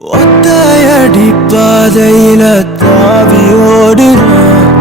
ஒத்தையடி பாதையில தாவி ஓடுறேன்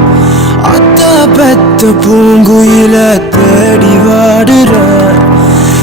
அத்த பெத்த பூங்குயில தேடி வாடுறேன்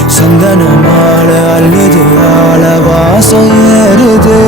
சந்தனமால அல்லது ஆள வாசம் ஏறுது.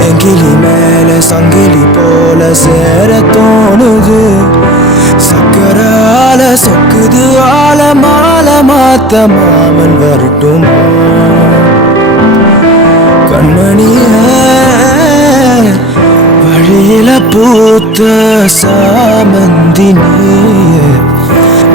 என் கிளி மேல சங்கிலி போல சேர தோணுது. சக்கரால சொக்குது ஆல மாலை மாத்த மாமன் வரட்டுமா? கண்மணிய வழியில பூத்த சாமந்தி நீய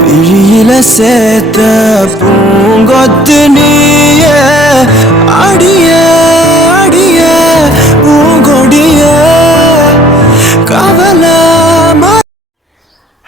விழியில சேர்த்த பூங்கொத்து நீய அடியே.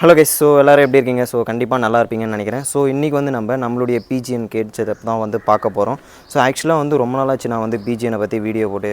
ஹலோ கைஸ் ஸோ எல்லோரும் எப்படி இருக்கீங்க? ஸோ கண்டிப்பாக நல்லா இருப்பீங்கன்னு நினைக்கிறேன். ஸோ இன்றைக்கி வந்து நம்ம நம்மளுடைய பிஜிஎன் கேட் செட்டப் தான் வந்து பார்க்க போகிறோம் ஸோ ஆக்சுவலாக வந்து ரொம்ப நாளாச்சு நான் வந்து பிஜிஎனை பற்றி வீடியோ போட்டு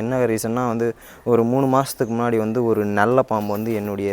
என்ன ரீசன்னா வந்து ஒரு மூணு மாதத்துக்கு முன்னாடி வந்து ஒரு நல்ல பாம்பு வந்து என்னுடைய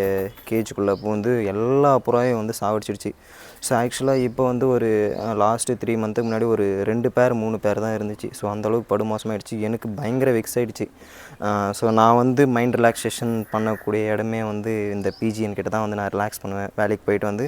கேஜுக்குள்ளே பூந்து எல்லா புறாவையும் வந்து சாவடிச்சிடுச்சு ஸோ ஆக்சுவலாக இப்போ வந்து ஒரு லாஸ்ட்டு த்ரீ மந்த்துக்கு முன்னாடி ஒரு ரெண்டு பேர் மூணு பேர் தான் இருந்துச்சு. ஸோ அந்தளவுக்கு படுமோசமாயிடுச்சு எனக்கு பயங்கர வெக்ஸ் ஆகிடுச்சு ஸோ நான் வந்து மைண்ட் ரிலாக்ஸேஷன் பண்ணக்கூடிய இடமே வந்து இந்த பிஜிஎன் கிட்ட தான் வந்து நான் ரிலாக்ஸ் பண்ணுவேன். வேலைக்கு போயிட்டு வந்து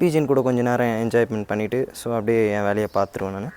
பிஜின் கூட கொஞ்ச நேரம் என்ஜாய்மெண்ட் பண்ணிவிட்டு ஸோ அப்படியே என் வேலையை பார்த்துருவேன் நான்.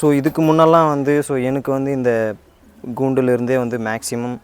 ஸோ இதுக்கு முன்னெல்லாம் வந்து ஸோ எனக்கு வந்து இந்த கூண்டுலேருந்தே வந்து மேக்ஸிமம்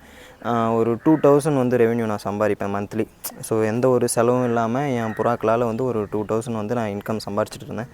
ஒரு டூ தௌசண்ட் வந்து ரெவென்யூ நான் சம்பாதிப்பேன் மந்த்லி ஸோ எந்த ஒரு செலவும் இல்லாமல் என் புறாக்களால் வந்து ஒரு டூ தௌசண்ட் வந்து நான் இன்கம் சம்பாரிச்சிட்டு இருந்தேன்.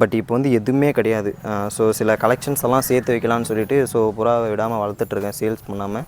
பட் இப்போ வந்து எதுவுமே கிடையாது. ஸோ சில கலெக்ஷன்ஸ் எல்லாம் சேர்த்து வைக்கலாம்னு சொல்லிட்டு ஸோ புறாவை விடாமல் வளர்த்துட்ருக்கேன் சேல்ஸ் பண்ணாமல்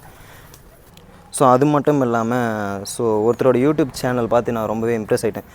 ஸோ அது மட்டும் இல்லாமல் ஸோ ஒருத்தரோட யூடியூப் சேனல் பார்த்து நான் ரொம்பவே இம்ப்ரெஸ் ஆகிட்டேன்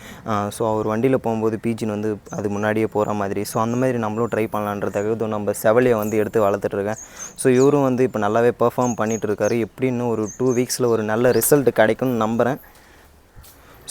ஸோ அவர் வண்டியில் போகும்போது பீச்சின் வந்து அது முன்னாடியே போகிற மாதிரி. ஸோ அந்த மாதிரி நம்மளும் ட்ரை பண்ணலான்றதுக்கு நம்ம செவலியை வந்து எடுத்து வளர்த்துட்ருக்கேன் ஸோ இவரும் வந்து இப்போ நல்லாவே பெர்ஃபார்ம் பண்ணிகிட்ருக்காரு எப்படின்னு ஒரு டூ வீக்ஸில் ஒரு நல்ல ரிசல்ட் கிடைக்கும்னு நம்புகிறேன்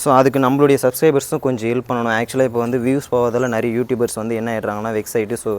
ஸோ அதுக்கு நம்மளுடைய சப்ஸ்கிரைபர்ஸும் கொஞ்சம் ஹெல்ப் பண்ணணும். ஆக்சுவலாக இப்போ வந்து வியூஸ் போவதால் நிறைய யூடியூபர்ஸ் வந்து என்ன ஆயிடுறாங்கன்னா வெப்சைட்டு ஸோ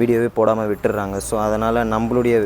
வீடியோவே போடாமல் விட்டுடுறாங்க ஸோ அதனால் நம்மளுடைய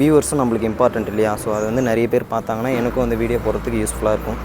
வியூவர்ஸும் நம்மளுக்கு இம்பார்ட்டன்ட் இல்லையா? ஸோ அது வந்து நிறைய பேர் பார்த்தாங்கன்னா எனக்கும் வந்து வீடியோ போடுறதுக்கு யூஸ்ஃபுல்லாக இருக்கும்.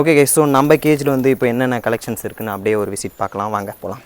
ஓகே ஸோ நம்ம கேஜில் வந்து இப்போ என்னென்ன கலெக்ஷன்ஸ் இருக்குன்னு அப்படியே ஒரு விசிட் பார்க்கலாம். வாங்க போகலாம்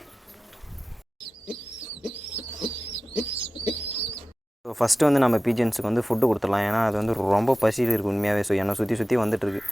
ஃபஸ்ட்டு வந்து நம்ம பீஜன்ஸுக்கு வந்து ஃபுட்டு கொடுத்துடலாம். ஏன்னா அது வந்து ரொம்ப பசியில் இருக்குது உண்மையாகவே ஸோ என்னை சுற்றி சுற்றி வந்துட்டுருக்கு.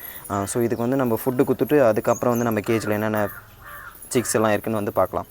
ஸோ இதுக்கு வந்து நம்ம ஃபுட்டு கொடுத்துட்டு அதுக்கப்புறம் வந்து நம்ம கேஜில் என்னென்ன சிக்ஸ் எல்லாம் இருக்குன்னு வந்து பார்க்கலாம்.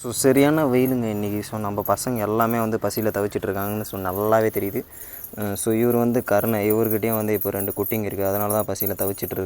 ஸோ சரியான வெயிலுங்க இன்றைக்கி ஸோ நம்ம பசங்க எல்லாமே வந்து பசியில் தவிச்சிட்டு இருக்காங்கன்னு ஸோ நல்லாவே தெரியுது. ஸோ இவர் வந்து கருணை. இவர்கிட்டயும் வந்து இப்போ ரெண்டு குட்டிங்க இருக்குது அதனால தான் பசியில் தவிச்சிட்டு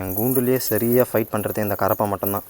என் கூண்டுலேயே சரியாக ஃபைட் பண்ணுறது இந்த கரப்பை மட்டும்தான்.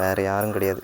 வேறு யாரும் கிடையாது.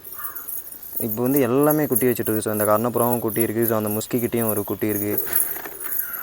இப்போ வந்து எல்லாமே குட்டி வச்சுட்டுருக்கு ஸோ இந்த கர்ணப்புறாவும் குட்டி இருக்குது ஸோ அந்த முஸ்கிக்கிட்டேயும் ஒரு குட்டி இருக்குது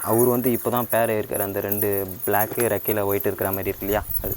அவர் வந்து இப்போ தான் பேர் இருக்கார் அந்த ரெண்டு பிளாக்கு ரெக்கையில் ஒயிட் இருக்கிற மாதிரி இருக்கு இல்லையா? அது.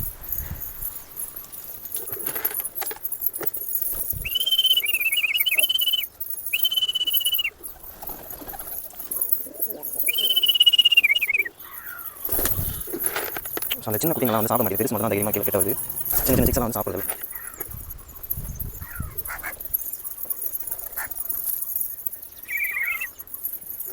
ஸோ அந்த சின்ன குட்டிங்களாம் வந்து சாப்பிட மாட்டேங்குது பெருசு மட்டும் தான் தைரியமாக கீழே கிட்ட வருது சின்ன சின்ன சிக்ஸ் வந்து சாப்பிடுது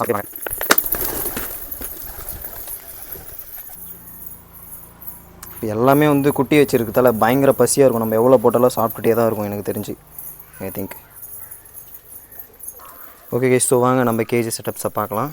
சாப்பிடுவாங்க. இப்போ எல்லாமே வந்து குட்டி வச்சிருக்கிறதால பயங்கர பசியாக இருக்கும் நம்ம எவ்வளோ போட்டாலும் சாப்பிட்டுட்டே தான் இருக்கும் எனக்கு தெரிஞ்சு I think okay guys so வாங்க நம்ம கேஜி செட்டப்ஸை பார்க்கலாம்.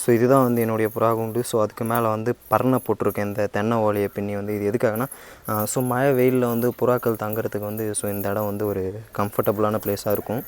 ஸோ இதுதான் வந்து என்னுடைய புறா குண்டு. ஸோ அதுக்கு மேலே வந்து பர்ணை போட்டிருக்கேன். இந்த தென்னை ஓலையை பின்னி வந்து இது எதுக்காகனா ஸோ மழை வெயிலில் வந்து புறாக்கள் தங்குறதுக்கு வந்து ஸோ இந்த இடம் வந்து ஒரு கம்ஃபர்டபுளான ப்ளேஸாக இருக்கும்.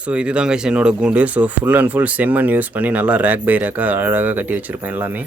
ஸோ இதுதான் கைஸ் என்னோடய கூண்டு. ஸோ ஃபுல் அண்ட் ஃபுல் செம்மண் யூஸ் பண்ணி நல்லா ரேக் பை ரேக்காக அழகாக கட்டி வச்சுருப்பேன் எல்லாமே.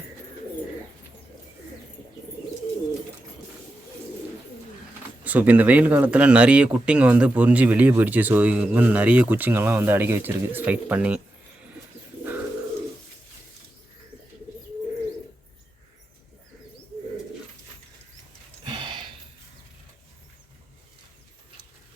ஸோ இப்போ இந்த வெயில் காலத்தில் நிறைய குட்டிங்க வந்து பொறிஞ்சு வெளியே போயிடுச்சு. ஸோ இன்னும் நிறைய குச்சிங்கெல்லாம் வந்து அடக்கி வச்சுருக்கு ஸ்ட்ரைட் பண்ணி.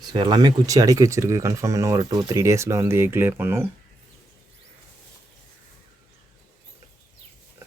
ஸோ எல்லாமே குச்சி அடக்கி வச்சுருக்கு. கன்ஃபார்ம் இன்னும் ஒரு டூ த்ரீ டேஸில் வந்து எக் லே பண்ணும்.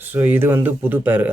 ஸோ இது வந்து புது பேர்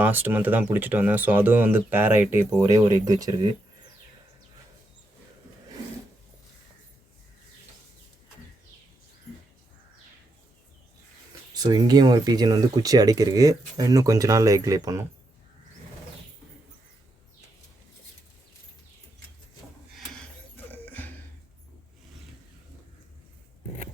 லாஸ்ட் மந்த்து தான் பிடிச்சிட்டு வந்தேன். ஸோ அதுவும் வந்து பேர் ஆகிட்டு இப்போ ஒரே ஒரு எக் வச்சுருக்கு. ஸோ இங்கேயும் ஒரு பீஜன் வந்து குச்சி அடிக்கிறதுக்கு இன்னும் கொஞ்ச நாளில் எக்லே பண்ணும்.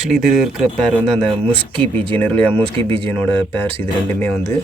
ஆக்சுவலி இது இருக்கிற பேர் வந்து அந்த முஸ்கி பீஜியன் இல்லையா? முஸ்கி பீஜியனோட பேர்ஸ் இது ரெண்டுமே வந்து.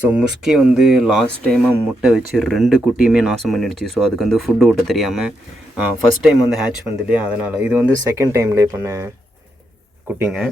ஸோ முஸ்கி வந்து லாஸ்ட் டைமாக முட்டை வச்சு ரெண்டு குட்டியுமே நாசம் பண்ணிடுச்சு. ஸோ அதுக்கு வந்து ஃபுட்டு ஊட்ட தெரியாமல் ஃபஸ்ட் டைம் வந்து ஹேட்ச் பண்ணது இல்லையா? அதனால். இது வந்து செகண்ட் டைம்லேயே பண்ண குட்டிங்க.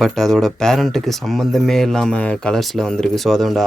பட் அதோட பேரண்ட்டுக்கு சம்மந்தமே இல்லாமல் கலர்ஸில் வந்திருக்கு. ஸோ அதோட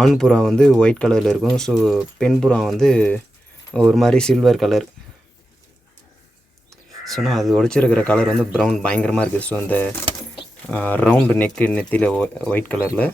ஆண் புறா வந்து ஒயிட் கலரில் இருக்கும். ஸோ பெண் புறா வந்து ஒரு மாதிரி சில்வர் கலர் ஸோ நான் அது உடச்சிருக்கிற கலர் வந்து ப்ரௌன் பயங்கரமாக இருக்குது. ஸோ அந்த ரவுண்டு நெக்கு நெத்தியில் ஒயிட் கலரில்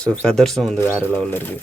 ஸோ ஃபெதர்ஸும் வந்து வேறு லெவலில் இருக்குது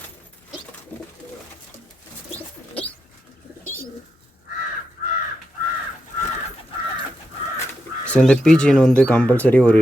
ஸோ இந்த பீஜின் வந்து கம்பல்சரி ஒரு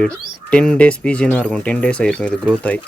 டென் டேஸ் பீஜினாக இருக்கும். டென் டேஸ் ஆகிருக்கும் இது க்ரோத் ஆகி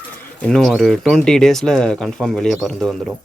இன்னும் ஒரு டுவெண்ட்டி டேஸில் கன்ஃபார்ம் வெளியே பறந்து வந்துடும்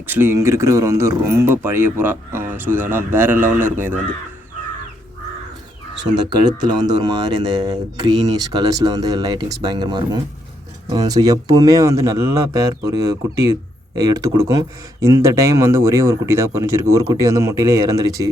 ஆக்சுவலி இங்கே இருக்கிறவர் வந்து ரொம்ப பழைய புறா. ஸோ இதெல்லாம் வேறு லெவலில் இருக்கும் இது வந்து. ஸோ இந்த கழுத்தில் வந்து ஒரு மாதிரி இந்த க்ரீனிஷ் கலர்ஸில் வந்து லைட்டிங்ஸ் பயங்கரமாக இருக்கும். ஸோ எப்போவுமே வந்து நல்லா பேர் ஒரு குட்டி எடுத்து கொடுக்கும். இந்த டைம் வந்து ஒரே ஒரு குட்டி தான் பொறிஞ்சிருக்கு ஒரு குட்டி வந்து முட்டையிலே இறந்துடுச்சு.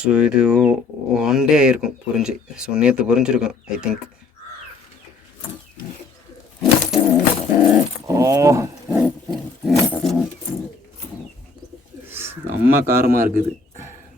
ஸோ இது ஒன் டே ஆகிருக்கும் புரிஞ்சு. ஸோ நேற்று புரிஞ்சிருக்கும் ஐ திங்க் ஓ செம்ம காரமாக இருக்குது.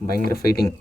பயங்கர ஃபைட்டிங்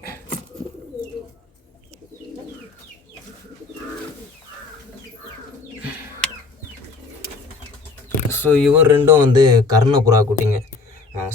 ஸோ இவர் ரெண்டும் வந்து கர்ணப்புறா குட்டிங்க.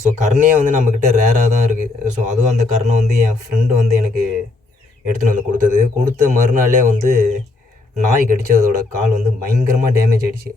ஸோ கர்ணையே வந்து நம்மக்கிட்ட ரேராக தான் இருக்குது ஸோ அதுவும் அந்த கர்ணை வந்து என் ஃப்ரெண்டு வந்து எனக்கு எடுத்துகிட்டு வந்து கொடுத்தது. கொடுத்த மறுநாளே வந்து நாய் கடிச்சு அதோட கால் வந்து பயங்கரமாக டேமேஜ் ஆகிடுச்சு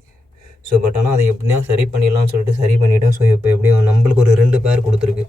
ஸோ பட் ஆனால் அதை எப்படியா சரி பண்ணிடலாம்னு சொல்லிட்டு சரி பண்ணிட்டேன். ஸோ இப்போ எப்படியும் நம்மளுக்கு ஒரு ரெண்டு பேர் கொடுத்துருக்கு.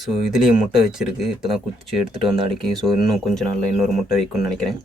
ஸோ இதுலேயும் முட்டை வச்சுருக்கு. இப்போ தான் குச்சி எடுத்துகிட்டு வந்து அடிக்கி ஸோ இன்னும் கொஞ்சம் நாளில் இன்னொரு முட்டை வைக்கும்னு நினைக்கிறேன்.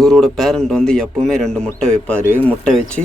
இவரோட பேரண்ட் வந்து எப்போவுமே ரெண்டு முட்டை வைப்பார். முட்டை வச்சு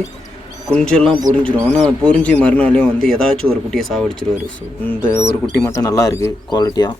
குஞ்செல்லாம் புரிஞ்சிடும் ஆனால் புரிஞ்சு மறுநாளையும் வந்து ஏதாச்சும் ஒரு குட்டியை சாவடிச்சிருவார். ஸோ இந்த ஒரு குட்டி மட்டும் நல்லா இருக்குது குவாலிட்டியாக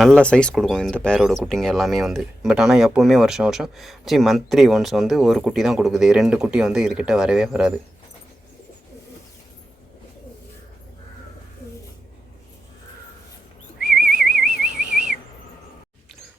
நல்ல சைஸ் கொடுக்கும் இந்த பேரோட குட்டிங்க எல்லாமே வந்து. பட் ஆனால் எப்போவுமே வருஷம் வருஷம் சி மந்த்லி ஒன்ஸ் வந்து ஒரு குட்டி தான் கொடுக்குது. ரெண்டு குட்டி வந்து இதுக்கிட்ட வரவே வராது.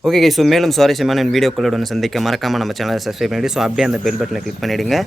ஓகே ஸோ மேலும் சுவாரஸ்யமான வீடியோக்களோட ஒன்று சந்திக்க மறக்காமல் நம்ம சேனலை சப்ஸ்கிரைப் பண்ணிவிட்டு ஸோ அப்படியே அந்த பெல் பட்டனை கிளிக் பண்ணிவிடுங்க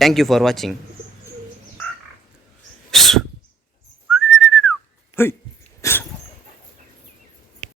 தேங்க்யூ ஃபார் வாட்சிங்